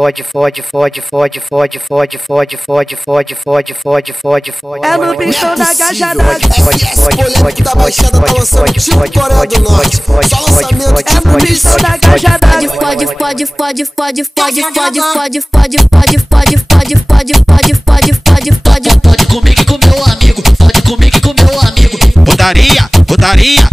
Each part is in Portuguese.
fode, fode, fode, fode, fode, fode, fode, fode, fode, fode, fode, fode, fode. É no pistão da cajada. FS polêmico da baixada tá lançando tipo Coreia do Norte. Só lançamento É no pistão da cajada. Pode, pode, pode, pode, pode, pode, pode, pode, pode, pode, pode, pode, pode, pode, pode, pode, pode. Pode comigo e com meu amigo, pode comigo e com meu amigo. Putaria, putaria,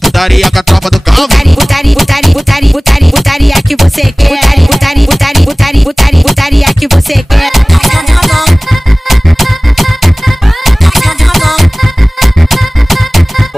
putaria com a tropa do calvo. Putaria, putaria,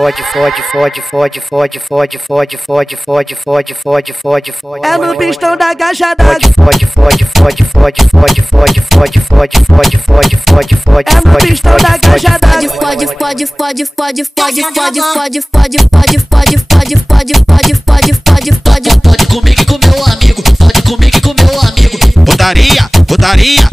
Fode, fode, fode, fode, fode, fode, fode, fode, fode, fode, fode, fode, fode. É no pistão da cajada. Fode, fode, fode, fode, fode, fode, fode, fode, fode, fode, fode, fode, É no fode, pistão da cajada. Pode, pode, pode, pode, pode, pode, pode, pode, pode, pode, pode, pode, pode, pode, pode, pode, pode. Pode comigo e com meu amigo, pode comigo e com meu amigo. Putaria, putaria,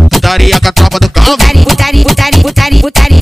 putaria com a tropa do calvo. Putaria, putaria,